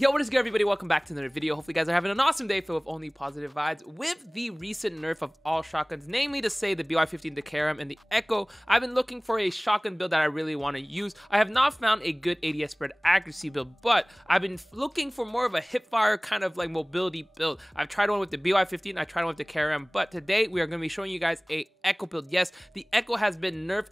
Yo, what is good, everybody? Welcome back to another video. Hopefully, you guys are having an awesome day filled with only positive vibes. With the recent nerf of all shotguns, namely to say the BY-15 Decarum and the Echo, I've been looking for a shotgun build that I really want to use. I have not found a good ADS spread accuracy build, but I've been looking for more of a hipfire kind of like mobility build. I've tried one with the BY-15, I tried one with the Decarum, but today we are going to be showing you guys a Echo build. Yes, the Echo has been nerfed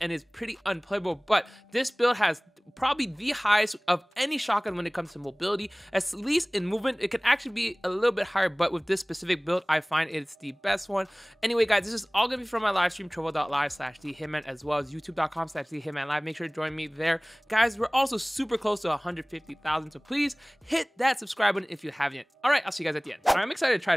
and is pretty unplayable, but this build has probably the highest of any shotgun when it comes to mobility. At least in movement, it can actually be a little bit higher, but with this specific build, I find it's the best one. Anyway, guys, this is all gonna be from my live stream, trovo.live slash dHitman, as well as youtube.com slash dHitman live. Make sure to join me there. Guys, we're also super close to 150,000, so please hit that subscribe button if you haven't yet. All right, I'll see you guys at the end. Right, I'm excited to try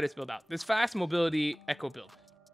this build out. This fast mobility echo build.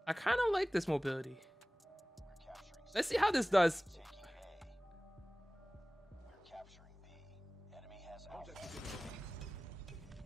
I kind of like this mobility. Let's see how this does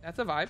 That's a vibe.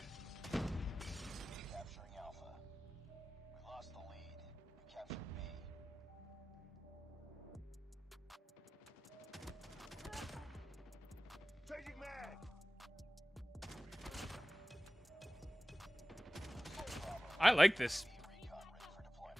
I like this.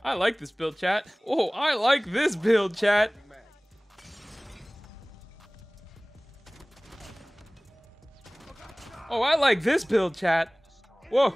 I like this build, chat. Oh, I like this build, chat. Oh, I like this build, chat. Whoa.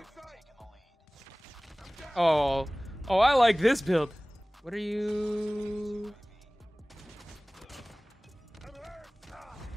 Oh. Oh, I like this build. What are you?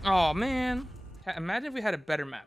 Oh, man. Imagine if we had a better map.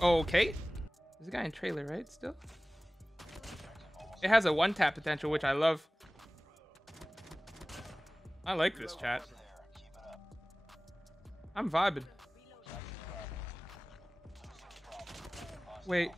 Okay. There's a guy in trailer, right? Still? It has a one-tap potential, which I love. I like this chat. I'm vibing. Wait.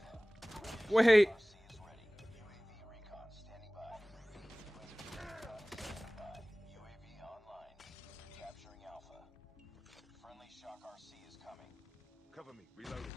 Wait. Capturing Alpha. Friendly shock RC is coming. Cover me. Reloading.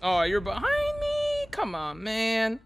Oh, you're behind me? Come on, man.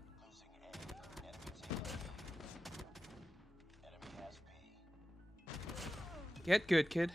Get good, kid.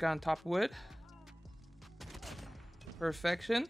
Got on top wood. Perfection.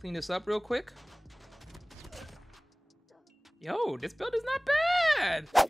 Clean this up real quick. Yo, this build is not bad.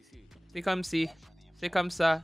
C'est comme si. C'est comme ça.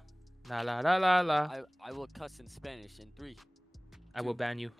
La la la la la. I, I will cuss in Spanish in three. I will ban you.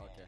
Okay.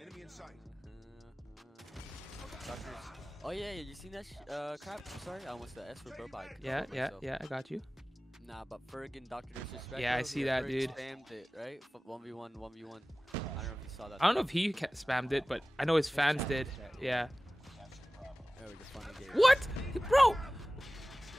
Enemy in sight. Oh yeah, yeah, you seen that sh uh crap? Sorry, I almost the S for bro bike. Yeah, yeah, yeah, I got you. Nah, but Ferg Doctor Disrespect. Yeah, I see that, Ferg dude. Spammed it, right? One v one, one v one. I don't know if you saw that. I don't know if he ca- spammed it, but I know his fans did. yeah. There we go. What? Bro!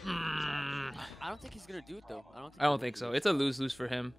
Mm, I don't think he's gonna do it though. I don't. Think I don't think so. It's a lose-lose for him.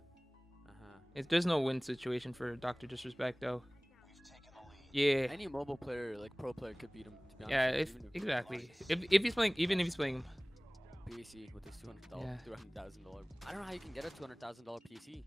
Uh huh. It, there's no win situation for Dr. Disrespect, though. Yeah. Any mobile player, like pro player, could beat him. To be Yeah, if exactly. If if he's playing, even if he's playing, PC with this two hundred Yeah. dollars, two hundred thousand dollar. I don't know how you can get a two hundred thousand dollar PC.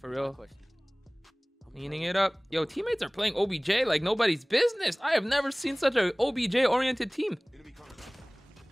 for real, question. How much cleaning it up. Yo, teammates are playing OBJ like nobody's business. I have never seen such a OBJ-oriented team. Enemy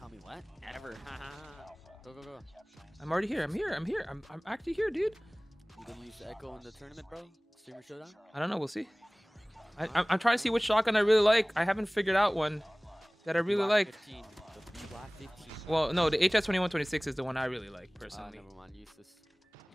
Tell me what? Never. go go go. I'm already here. I'm here. I'm here. I'm, I'm actually here, dude. You gonna use the Echo in the tournament, bro? Streamer showdown? I don't know. We'll see. I, I'm, I'm trying to see which shotgun I really like. I haven't figured out one that I really like. 15, the BY 15. Well, no, the HS2126 is the one I really like personally. Ah, never mind. Useless.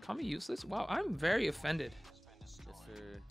Call me useless? Wow, I'm very offended. Yes, sir.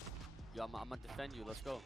Yo, I'm, gonna defend you. Let's go.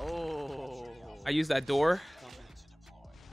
Oh. I used that door.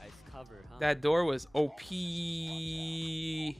Nice cover, huh? That door was OP. Homie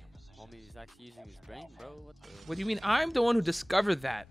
is actually using his brain, bro. What the? What do you mean? I'm the one who discovered that.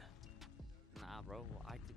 Nah, bro. I did.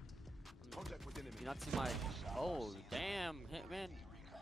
Contact with. You not see my? Oh, damn, Hitman.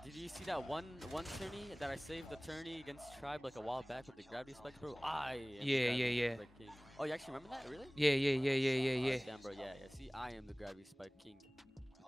Did you see that one one tourney that I saved the tourney against Tribe like a while back with the gravity spikes, bro? I Yeah, yeah, yeah. spike king. Oh, you actually remember that? Really? Yeah, yeah, yeah, yeah, yeah, Oh, yeah. damn, bro. Yeah, yeah. See, I am the gravity spike king.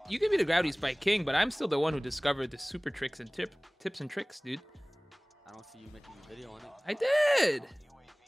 You can be the gravity spike king, but I'm still the one who discovered the super tricks and tip tips and tricks, dude. I don't see you making a video on it. I did.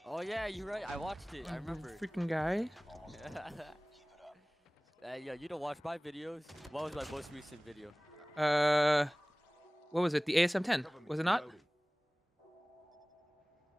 Oh yeah, you're right. I watched it. I remember. Freaking guy. Hey, yo, you don't watch my videos. What was my most recent video? Uh, what was it? The ASM 10 was it not?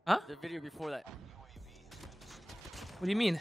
Huh? The video before that. What do you mean?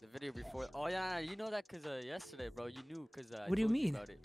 The video before. Oh yeah, you know that 'cause uh, yesterday, bro. You knew 'cause uh, What do you mean? About it.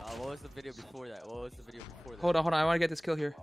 Uh, what was the video before that? What was the video before that? Hold on, hold on. I want to get this kill here.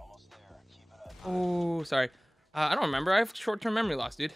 Oh, sorry. Uh, I don't remember. I have short-term memory loss, dude.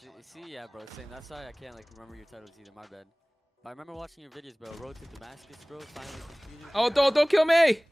See, see, yeah, bro. Same. That's why I can't like remember your titles either. My bad. But I remember watching your videos, bro. Road to Damascus, bro. Finally completed. Oh, don't don't kill me.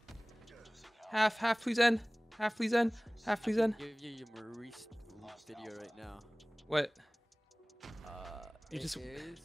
Half, half, please end. Half, please end. Half, please end. Give you your Maurice video right now. What? Uh, You just- is,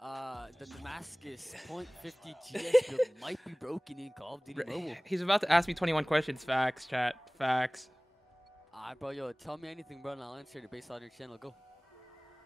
Uh, the Damascus .50 GS build might be broken in Call of Duty Mobile. He's about to ask me 21 questions. Facts, chat. Facts. Alright, bro, yo, tell me anything, bro, and I'll answer it based on your channel. Go.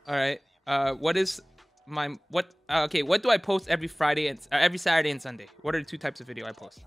All right. Uh, what is my what? Uh, okay, what do I post every Friday and uh, every Saturday and Sunday? What are the two types of video I post?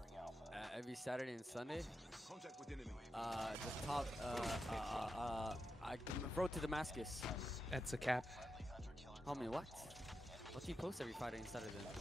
Every Saturday and Sunday. Contact with enemy. Uh, the top. Uh, uh, uh, uh I Road to Damascus. That's a cap. Tell me what? What do you post every Friday and Saturday? Then?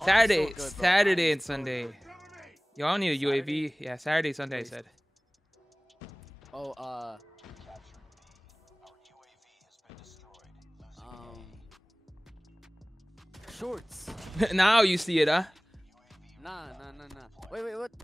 Oh, so Saturday, good. Saturday and Sunday. good. Yo, I don't need a UAV. Saturday? Yeah, Saturday, Sunday. I said. Oh, uh. Um. Shorts. now you see it, huh?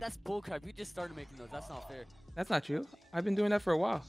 That's bullcrap. You just started making those. That's not fair. That's not true. I've been doing that for a while.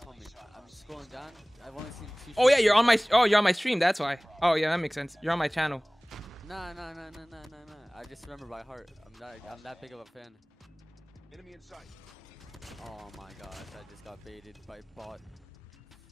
I'm scrolling down. I've only seen two. Oh yeah, you're on my. Oh, you're on my stream. That's why. Oh yeah, that makes sense. You're on my channel. Nah, nah, nah, nah, nah, nah, nah. I just remember by heart. I'm that. I'm that big of a fan. Enemy in sight. Oh my gosh, I just got baited by bot.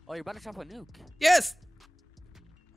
Oh, you're about to drop a nuke. Yes.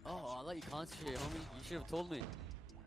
Oh, I'll let you concentrate, homie. You should have told me.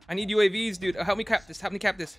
I need UAVs, dude. Help me cap this. Help me cap this.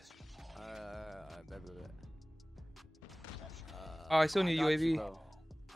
Uh, I. Oh, I still need got you, UAV. bro.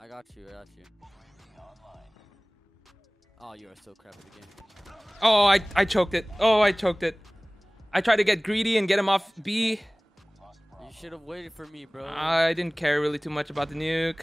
I got you, I got you. Oh, you are so crap at the game. Oh, I I choked it. Oh, I choked it. I tried to get greedy and get him off B. You should have waited for me, bro. I didn't care really too much about the nuke.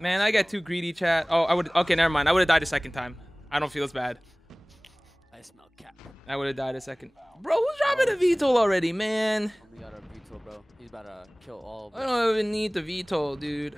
Man, I got too greedy, chat. Oh, I would. Okay, never mind. I would have died a second time. I don't feel as bad. I smell cap. I would have died a second. Bro, who's dropping a VTOL already, man? Homie got our VTOL, bro. He's about to kill all of I don't even need the VTOL, dude.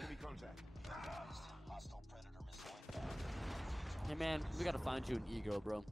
Hey, man, we gotta find you an e-girl, bro.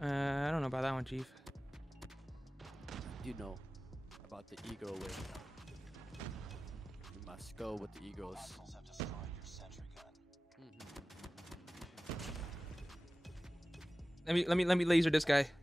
Uh, I don't know about that one, Chief. You know about the e-girl way. We must go with the e-girls. Let me let me let me laser this guy.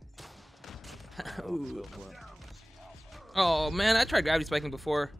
Oh man, I tried gravity spiking before.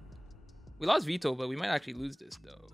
We lost Vito, but we might actually lose this though.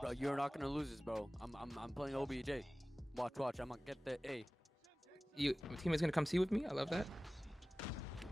Bro, you're not gonna lose this, bro. I'm, I'm, I'm playing OBJ. Watch, watch. I'm gonna get the A. You, my teammate's gonna come see with me. I love that.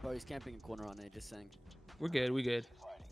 Bro, he's camping in corner on A, just saying. We're good. We good.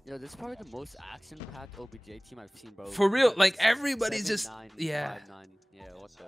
Yo, this is probably the most action-packed OBJ team I've seen, bro. For real, like, everybody's seven, just- nine, yeah. five, nine. Yeah, what the?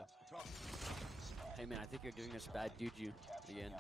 Hey man, I think you're doing us bad juju again.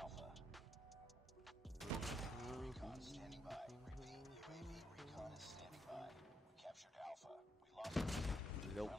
Nope.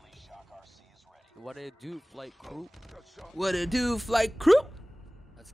What it do, flight crew? What it do, flight crew?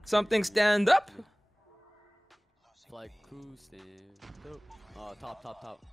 Something stand up. Flight crew stand up. Oh, top, top, top.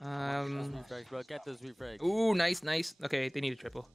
Um. refrags, bro. Get those refrags. Ooh, nice, nice. Okay, they need a triple.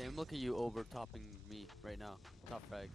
Game, look at you over topping me right now. Top frag.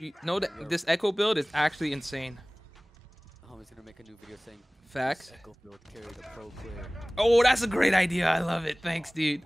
You know that this Echo build is actually insane. Homie's gonna make a new video saying Facts. Echo build carry the pro player. Oh, that's a great idea. I love it. Thanks, dude.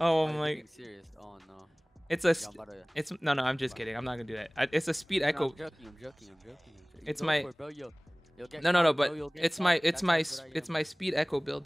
Oh my. serious? Oh no. It's a. Yeah, st- I'm about to. It's no, no. I'm just kidding. I'm not gonna do that. I, it's a speed No, Echo. I'm joking. I'm joking. I'm joking. I'm joking. It's Go my- it, bro. Yo, you'll get No, no, no. bro, But you'll it's my. It's my. how s- good I It's my speed Echo build.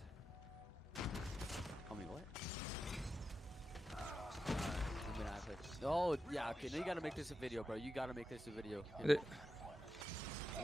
Homie, what? Oh, yeah, okay. Now you gotta make this a video, bro. You gotta make this a video. Is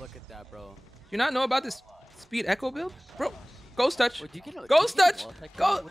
Look at that, bro. You not know about this speed echo build? Bro, ghost touch. Wait, do you get a, Ghost do you get a touch! multi-kill Go-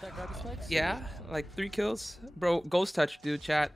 that? Yeah, like three kills. Bro, ghost touch, dude, chat.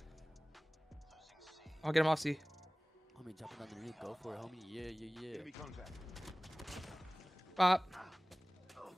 I'll get him off C. Homie, jumping underneath. Go for it, homie. Yeah, yeah, yeah. Enemy contact. Bop.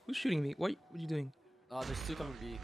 Who's shooting me? What, what are you doing? Oh, there's two coming B.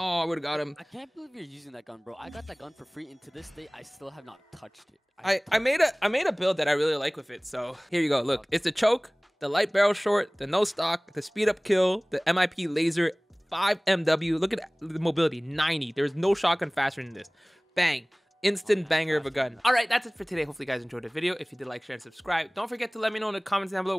Oh, I would have got him. I can't believe you're using that gun, bro. I got that gun for free, and to this day, I still have not touched it. I, I made a I made a build that I really like with it. So here you go. Look, it's the choke, the light barrel short, the no stock, the speed up kill, the MIP laser, 5 MW. Look at the mobility, 90. There's no shotgun faster than this. Bang. Instant banger of a gun. All right, that's it for today. Hopefully, you guys enjoyed the video. If you did, like, share, and subscribe. Don't forget to let me know in the comments down below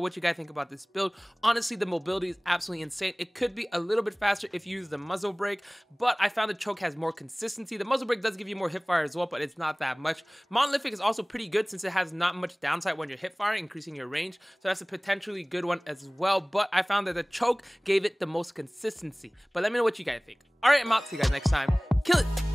what you guys think about this build. Honestly, the mobility is absolutely insane. It could be a little bit faster if you use the muzzle brake, but I found the choke has more consistency. The muzzle brake does give you more hip fire as well, but it's not that much. Monolithic is also pretty good since it has not much downside when you're hip firing, increasing your range. So that's a potentially good one as well. But I found that the choke gave it the most consistency. But let me know what you guys think. All right, I'm out. See you guys next time. Kill it.